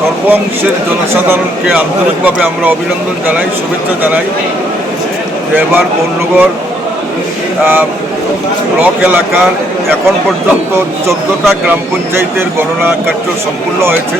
সর্ব অংশের জনসাধারণকে আন্তরিকভাবে আমরা অভিনন্দন জানাই, শুভেচ্ছা জানাই যে এবার বন্যগর ব্লক এলাকার এখন পর্যন্ত চোদ্দোটা গ্রাম পঞ্চায়েতের গণনা কার্য সম্পূর্ণ হয়েছে।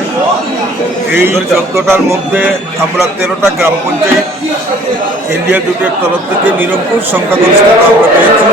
এই চোদ্দোটার মধ্যে আমরা তেরোটা গ্রাম পঞ্চায়েত ইন্ডিয়া জোটের তরফ থেকে নিরঙ্কুশ সংখ্যাগরিষ্ঠতা আমরা পেয়েছি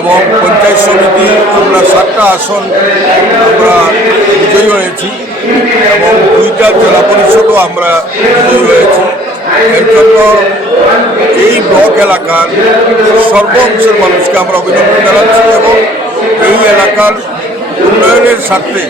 এবং পঞ্চায়েত সমিতি, আমরা সাতটা আসন আমরা বিজয়ী হয়েছি। এবং দুইটা জেলা পরিষদও আমরা বিজয়ী হয়েছি। এর জন্য এই ব্লক এলাকার সর্ব অংশের মানুষকে আমরা অভিনন্দন জানাচ্ছি এবং এই এলাকার উন্নয়নের স্বার্থে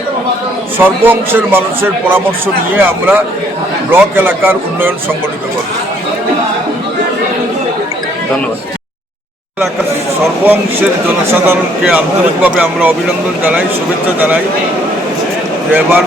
সর্ব অংশের মানুষের পরামর্শ নিয়ে আমরা ব্লক এলাকার উন্নয়ন সংগঠিত করব। ধন্যবাদ। এলাকার সর্ব অংশের জনসাধারণকে আন্তরিকভাবে আমরা অভিনন্দন জানাই শুভেচ্ছা জানাই। যে এবার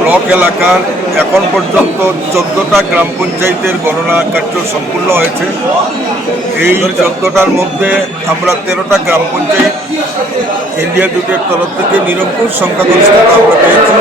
ব্লক এলাকার এখন পর্যন্ত চোদ্দোটা গ্রাম পঞ্চায়েতের গণনা কার্য সম্পূর্ণ হয়েছে। এই চোদ্দোটার মধ্যে আমরা তেরোটা গ্রাম পঞ্চায়েত ইন্ডিয়া জোটের তরফ থেকে নিরঙ্কুশ সংখ্যাগরিষ্ঠতা আমরা পেয়েছি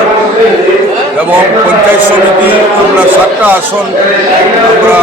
এবং পঞ্চায়েত সমিতি, আমরা সাতটা আসন আমরা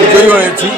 বিজয়ী হয়েছি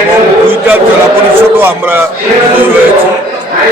এবং দুইটা জেলা পরিষদও আমরা বিজয়ী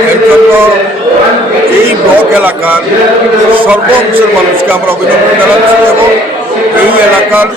এর জন্য এই ব্লক এলাকার সর্ব অংশের মানুষকে আমরা অভিনন্দন জানাচ্ছি এবং এই এলাকার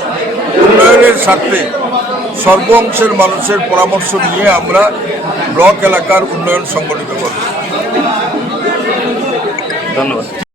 উন্নয়নের স্বার্থে সর্ব অংশের মানুষের পরামর্শ নিয়ে আমরা ব্লক এলাকার উন্নয়ন সংগঠিত করব। ধন্যবাদ।